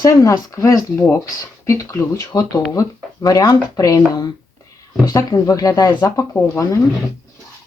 це в нас квестбокс під ключ, готовий. Варіант преміум. Ось так він виглядає запакованим.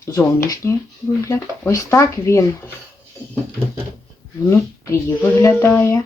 Зовнішній вигляд. Ось так він внутрі виглядає.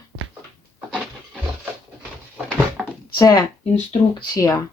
Це інструкція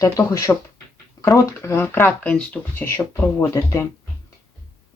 для того, щоб коротка, кратка інструкція, щоб проводити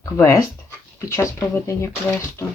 квест під час проведення квесту.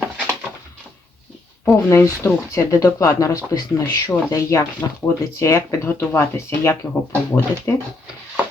Повна інструкція, де докладно розписано, що де, як знаходиться, як підготуватися, як його проводити.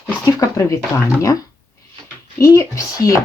Листівка привітання. І всі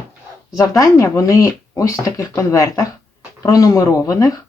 завдання, вони ось в таких конвертах, пронумерованих.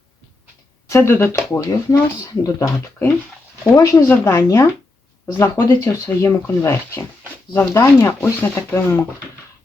Це додаткові в нас додатки. Кожне завдання знаходиться у своєму конверті. Завдання ось на такому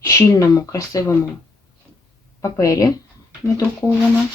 щільному, красивому папері надруковано.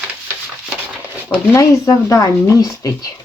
Одне із завдань містить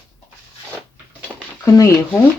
книгу,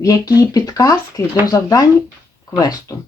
в якій підказки до завдань квесту.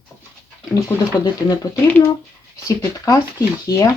Нікуди ходити не потрібно. Всі підказки є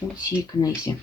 у цій книзі.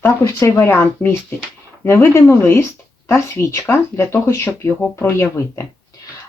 Також цей варіант містить невидимий лист та свічка для того, щоб його проявити.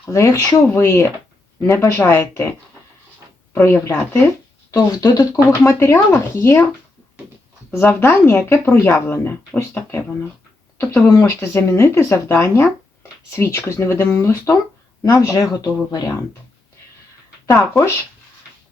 Але якщо ви не бажаєте проявляти, то в додаткових матеріалах є завдання, яке проявлене. Ось таке воно. Тобто ви можете замінити завдання свічку з невидимим листом на вже готовий варіант. Також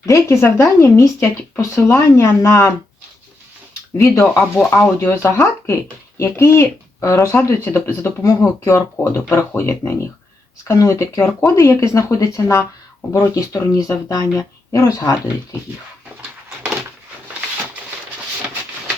деякі завдання містять посилання на відео або аудіозагадки, які розгадуються за допомогою QR-коду, переходять на них. Скануєте QR-коди, які знаходяться на оборотній стороні завдання, і розгадуєте їх.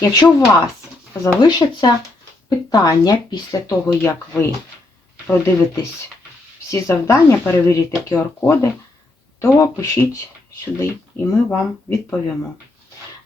Якщо у вас залишаться питання після того, як ви продивитесь всі завдання, перевірите QR-коди, то пишіть сюди і ми вам відповімо.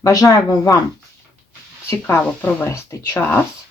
Бажаємо вам цікаво провести час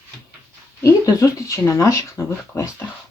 і до зустрічі на наших нових квестах.